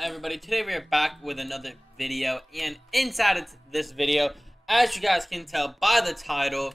everybody? Today we are back with another video, and inside of this video, as you guys can tell by the title,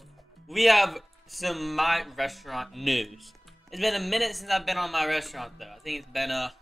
we have some My Restaurant news. It's been a minute since I've been on My Restaurant, though. I think it's been a,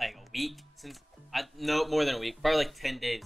like a week since, I no, more than a week, probably like 10 days.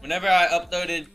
Whenever I uploaded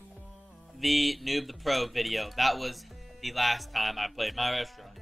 the Noob the Pro video, that was the last time I played My Restaurant,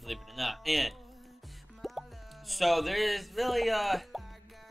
believe it or not. And so there is really uh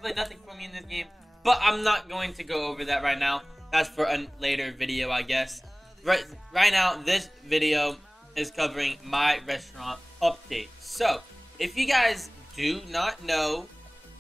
really nothing for me in this game. But I'm not going to go over that right now. That's for a later video, I guess. Right right now, this video is covering my restaurant update. So, if you guys do not know,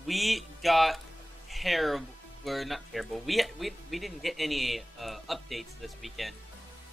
we got terrible we're not terrible. We we we didn't get any uh, updates this weekend.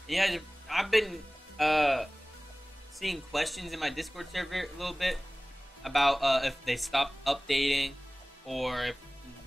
Yeah, I've been uh, seeing questions in my Discord server a little bit about uh, if they stopped updating or if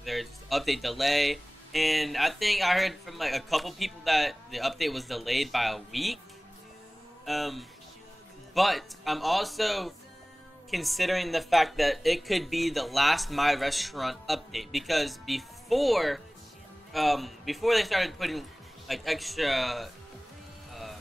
there's update delay. And I think I heard from like a couple people that the update was delayed by a week. Um, but I'm also considering the fact that it could be the last My Restaurant update because before, um, before they started putting like extra uh,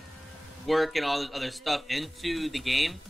work and all this other stuff into the game,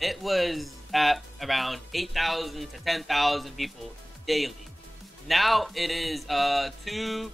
it was at around 8,000 to 10,000 people daily. Now it is uh two,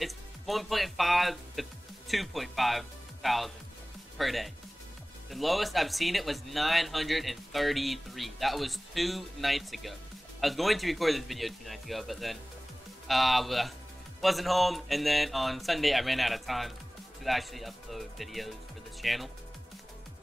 it's 1.5 to 2.5 thousand per day. The lowest I've seen it was 933. That was two nights ago. I was going to record this video two nights ago, but then uh, wasn't home, and then on Sunday I ran out of time to actually upload videos for this channel.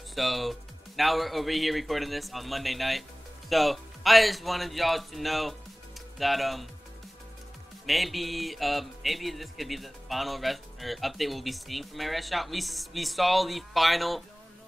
So now we're over here recording this on Monday night. So I just wanted y'all to know that um maybe um maybe this could be the final rest or update we'll be seeing from my restaurant. We we saw the final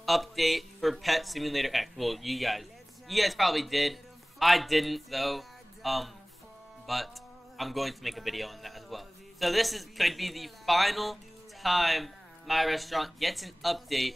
update for Pet Simulator X. Well, you guys you guys probably did. I didn't though. Um but I'm going to make a video on that as well. So this is could be the final time my restaurant gets an update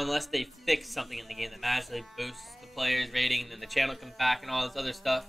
unless they fix something in the game that magically boosts the player's rating and then the channel comes back and all this other stuff.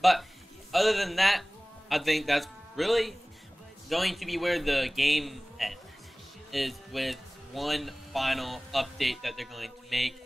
But other than that, I think that's really going to be where the game ends. Is with one final update that they're going to make.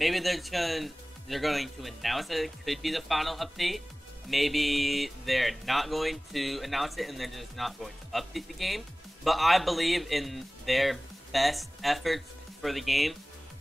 Maybe they're just going they're going to announce that it could be the final update. Maybe they're not going to announce it and they're just not going to update the game. But I believe in their best efforts for the game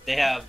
they have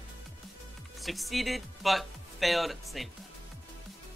succeeded but failed at the same time.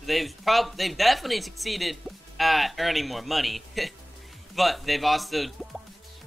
They've prob they've definitely succeeded at earning more money, but they've also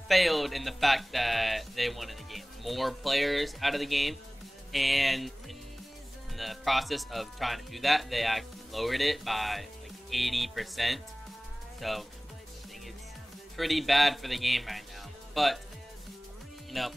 failed in the fact that they wanted to get more players out of the game, and in, in the process of trying to do that, they actually lowered it by like 80%. So I think it's pretty bad for the game right now. But you know,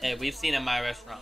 hey, we've seen in my restaurant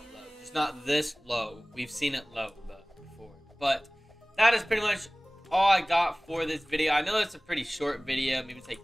it's not this low. We've seen it low before. But that is pretty much all I got for this video. I know it's a pretty short video. Maybe it's like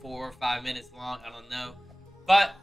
four or five minutes long. I don't know. But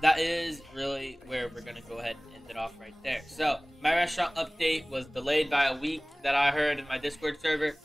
that is really where we're going to go ahead and end it off right there. So, my restaurant update was delayed by a week that I heard in my Discord server.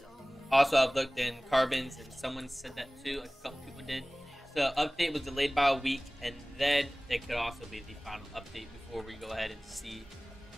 Also, I've looked in Carbons, and someone said that too. A couple people did. The update was delayed by a week, and then it could also be the final update before we go ahead and see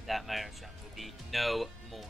that My Shop will be no more.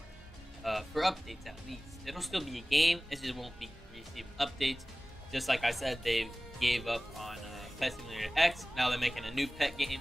Uh, for updates, at least. It'll still be a game, it just won't be receiving updates. Just like I said, they gave up on uh, Pet Simulator X. Now they're making a new pet game.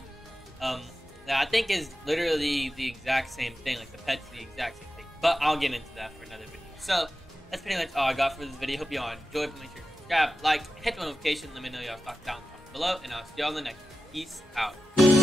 Um, that I think is literally the exact same thing. Like the pet's the exact same thing. But I'll get into that for another video. So that's pretty much all I got for this video. Hope you all enjoyed. Make sure subscribe, like, hit the notification, let me know y'all thoughts down below, and I'll see y'all in the next one. Peace out.